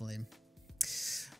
definitely.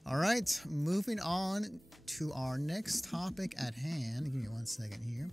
All right, moving on to our next topic at hand. Give me one second here.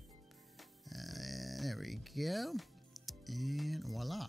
Uh, there we go. And voila.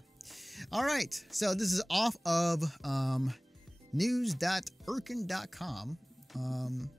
All right, so this is off of um. Um,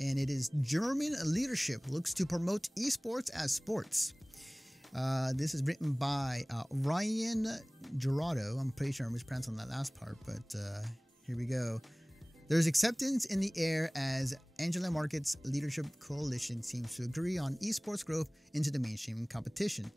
and it is German leadership looks to promote esports as sports. Uh, this is written by uh, Ryan Gerardo. I'm pretty sure I mispronounced mispronouncing that last part, but uh, here we go. There's acceptance in the air as Angela Merkel's leadership coalition seems to agree on esports growth into the mainstream competition.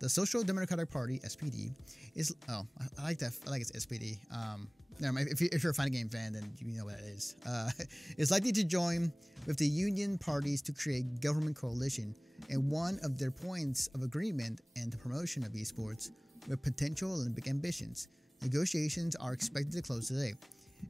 The Social Democratic Party (SPD) is oh, I like that. I like it's SPD. Um. If, you, you're a fighting game fan, then you know what it is. Uh, is likely to join with the union parties to create government coalition, and one of their points of agreement and the promotion of esports with potential Olympic ambitions. Negotiations are expected to close today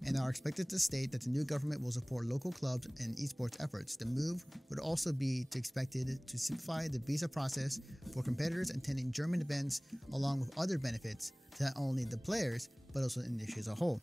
and are expected to state that the new government will support local clubs and esports efforts. The move would also be expected to simplify the visa process for competitors attending German events, along with other benefits to not only the players but also the industry as a whole.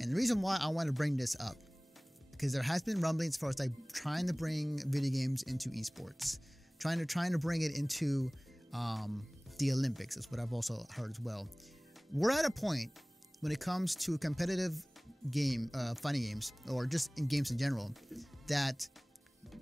And the reason why I want to bring this up because there has been rumblings as far as like trying to bring video games into esports, trying to trying to bring it into um, the Olympics is what I've also heard as well. We're at a point when it comes to competitive game, uh, fighting games, or just in games in general, that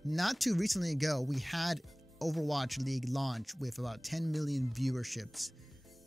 not too recently ago we had Overwatch League launch with about 10 million viewerships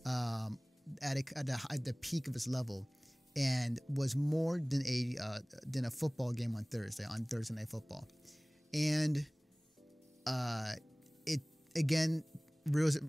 um, at, a, at, a, at, the peak of its level, and was more than a uh, than a football game on Thursday on Thursday Night Football, and uh, it again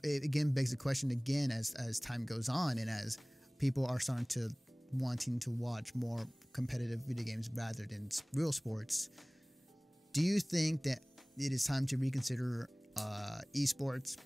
it again begs the question again as as time goes on and as people are starting to wanting to watch more competitive video games rather than real sports, do you think that it is time to reconsider uh, esports,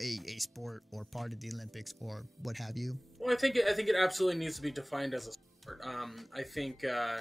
a, a sport or part of the Olympics or what have you? Well, I think it, I think it absolutely needs to be defined as a sport. Um, I think uh,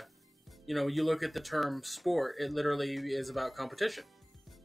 you know you look at the term sport; it literally is about competition.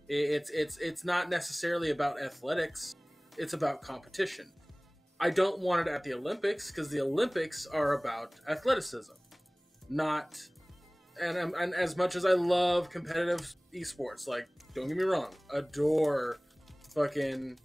It, it's it's it's not necessarily about athletics; it's about competition. I don't want it at the Olympics because the Olympics are about athleticism, not. And, and as much as I love competitive esports, like don't get me wrong, adore fucking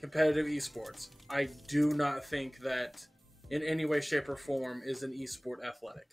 competitive esports. I do not think that in any way, shape, or form is an esport athletic.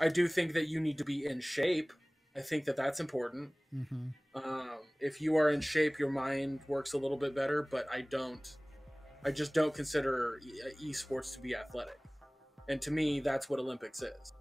I do think that you need to be in shape. I think that that's important. Mm-hmm. Um, if you are in shape, your mind works a little bit better. But I don't. I just don't consider esports to be athletic, and to me, that's what Olympics is.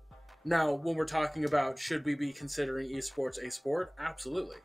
Now, when we're talking about should we be considering esports a sport, absolutely,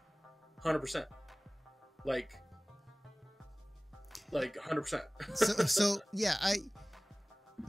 hundred percent. Like, like hundred percent. So, so yeah, I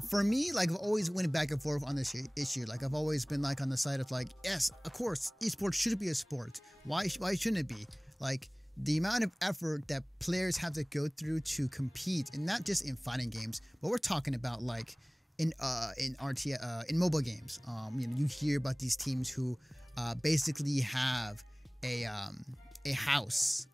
for me, like I've always went back and forth on this issue. Like I've always been like on the side of like, yes, of course, esports should be a sport. Why why shouldn't it be? Like the amount of effort that players have to go through to compete, and not just in fighting games, but we're talking about like in uh in RT uh, in mobile games. Um, you know, you hear about these teams who uh, basically have a um a house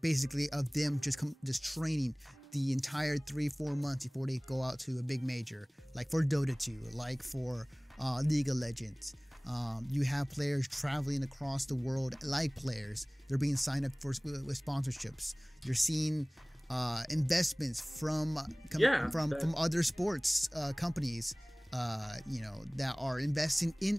basically of them just come just training the entire three four months before they go out to a big major like for dota 2 like for uh, league of legends. Um, you have players traveling across the world like players. They're being signed up for with sponsorships. You're seeing uh, investments from com- yeah, from that. from other sports uh, companies uh, you know that are investing in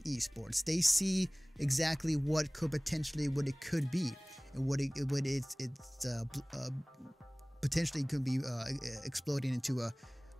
esports. They see exactly what could potentially what it could be and what it what it's it's uh, uh, potentially could be uh, exploding into a,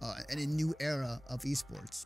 uh, a new era of esports.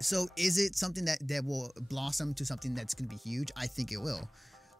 So is it something that, that will blossom to something that's going to be huge? I think it will.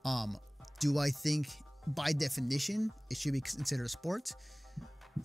Um, do I think by definition it should be considered a sport?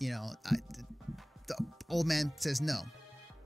You know, I, the, the, old man says no,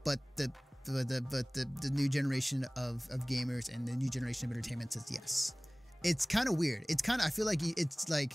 but the the, the but the, the new generation of, of gamers and the new generation of entertainment says yes. It's kind of weird. It's kind of I feel like it's like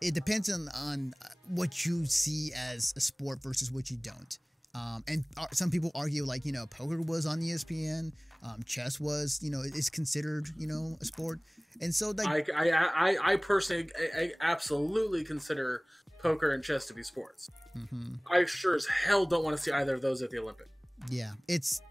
it depends on, on what you see as a sport versus what you don't. Um, and some people argue like you know poker was on ESPN, um, chess was you know is considered you know a sport, and so like I I I, I personally I, I absolutely consider poker and chess to be sports. Mm-hmm. I sure as hell don't want to see either of those at the Olympics. Yeah, it's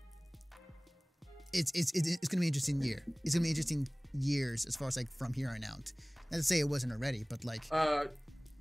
it's it's it's, it's gonna be an interesting year. It's gonna be interesting years as far as like from here on out. To say it wasn't already, but like Uh,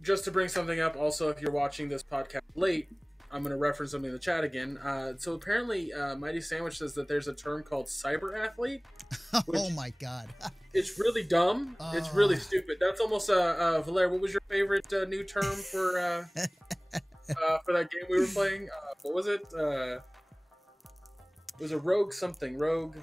just to bring something up, also, if you're watching this podcast late, I'm going to reference something in the chat again. Uh, so apparently, uh, Mighty Sandwich says that there's a term called cyber athlete. oh my god. It's really dumb. It's really Oh. stupid. That's almost uh, uh Valère. What was your favorite uh, new term for uh, uh for that game we were playing? Uh, what was it? Uh, it was a rogue something. Rogue,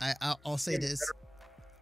I I'll, I'll say this.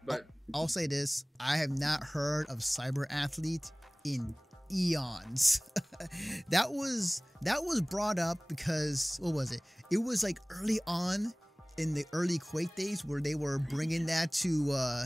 But I'll say this. I have not heard of cyber athlete in eons. that was that was brought up because what was it? It was like early on in the early Quake days where they were bringing that to uh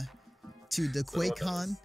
to the QuakeCon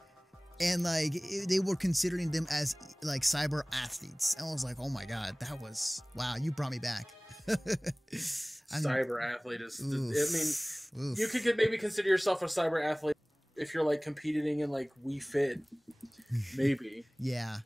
and like it, they were considering them as like cyber athletes. I was like, "Oh my god, that was wow, you brought me back." I'm- cyber athlete is. I mean, oof, oof. you could, maybe consider yourself a cyber athlete if you're like competing in like Wii Fit, maybe. yeah.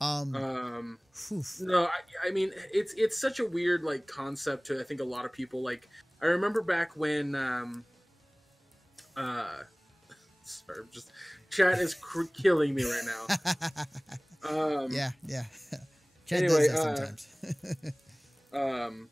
Um, Um, no, I, I mean it's it's such a weird like concept to I think a lot of people like. I remember back when um, uh, sorry, I'm just chat is cr- killing me right now. Um, yeah, yeah. Chad anyway, does that uh, sometimes. um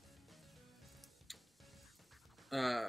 uh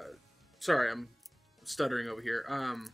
sorry i'm stuttering over here um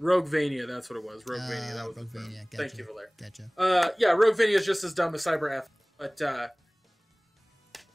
roguevania that's what it was roguevania Ah, that was the term. Roguevania, thank you Valer. gotcha. uh yeah roguevania is just as dumb as cyber F, but uh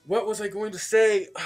what was i going to say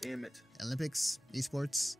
damn it Olympics, esports.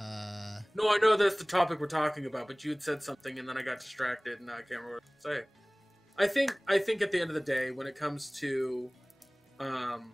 Uh, no i know that's the topic we're talking about but you had said something and then i got distracted and i can't remember what to say i think i think at the end of the day when it comes to um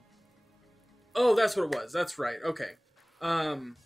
oh that's what it was. That's right. Okay. Um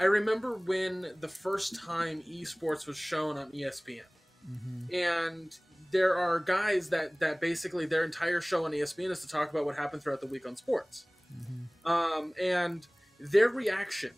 i remember when the first time esports was shown on espn mhm. and there are guys that that basically their entire show on espn is to talk about what happened throughout the week on sports. Mhm. um, and their reaction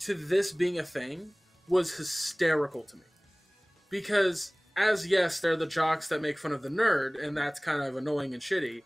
to this being a thing was hysterical to me. Because as yes they're the jocks that make fun of the nerd and that's kind of annoying and shitty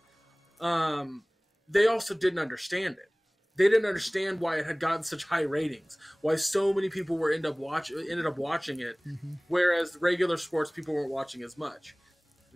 um, they also didn't understand it they didn't understand why it had gotten such high ratings why so many people were end up watch ended up watching it Mhm. whereas regular sports people weren't watching as much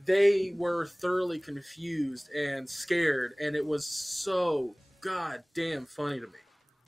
they were thoroughly confused and scared and it was so goddamn funny to me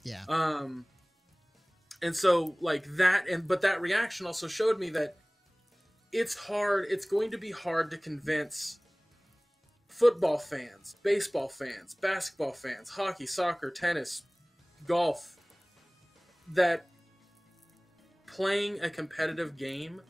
Yeah. um and so like that and but that reaction also showed me that it's hard it's going to be hard to convince football fans baseball fans basketball fans hockey soccer tennis golf that playing a competitive game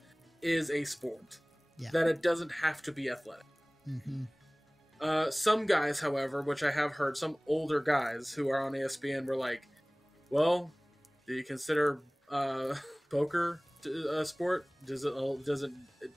is a sport Yeah. that it doesn't have to be athletic hmm uh, some guys, however, which I have heard, some older guys who are on ESPN were like, "Well, do you consider uh, poker a sport? Does it does it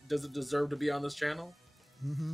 does it deserve to be on this channel?" hmm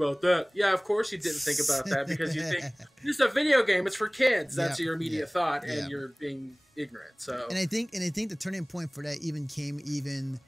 about that. Yeah, of course you didn't think about that because you think it's a video game. It's for kids. That's your immediate thought, and you're being ignorant. So and I think and I think the turning point for that even came even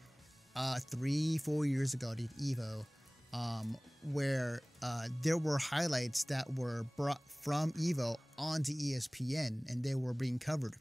uh, three four years ago at Evo, um, where uh, there were highlights that were brought from Evo onto ESPN and they were being covered,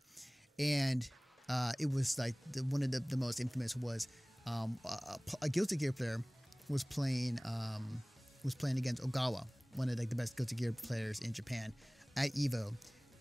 and uh, it was like the, one of the, the most infamous was um, a, a Guilty Gear player was playing um, was playing against Ogawa, one of like the best Guilty Gear players in Japan, at Evo,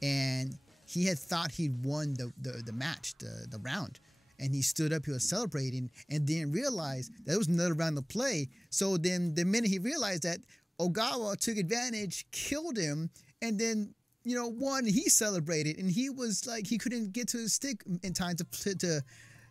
and he had thought he'd won the, the, the match, the, the round. And he stood up, he was celebrating, and didn't realize that it was another round to play. So then the minute he realized that Ogawa took advantage, killed him, and then you know won, he celebrated, and he was like he couldn't get to his stick in time to to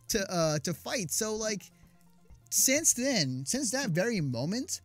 to uh to fight. So like since then, since that very moment,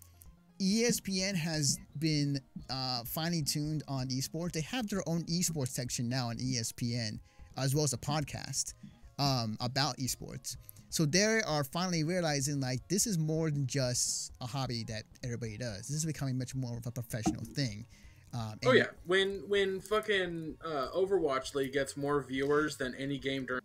ESPN has been uh, finely tuned on esports. They have their own esports section now on ESPN, as well as a podcast um, about esports. So they are finally realizing like this is more than just a hobby that everybody does. This is becoming much more of a professional thing. Um, Oh yeah, when when fucking uh, Overwatch League gets more viewers than any game during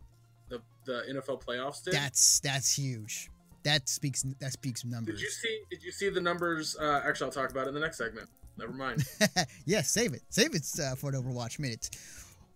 the, the NFL playoffs did. that's that's huge. That speaks that speaks numbers. Did you see? Did you see the numbers? Uh, actually, I'll talk about it in the next segment. Never mind. yes, save it. Save it uh, for the Overwatch minute,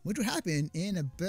which will happen in about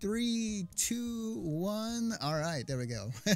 three, two, one. All right, there we go.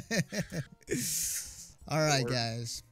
All right, guys.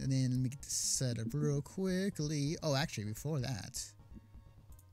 And then let me get this set up real quickly. Oh, actually, before that,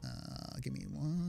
uh, give me one.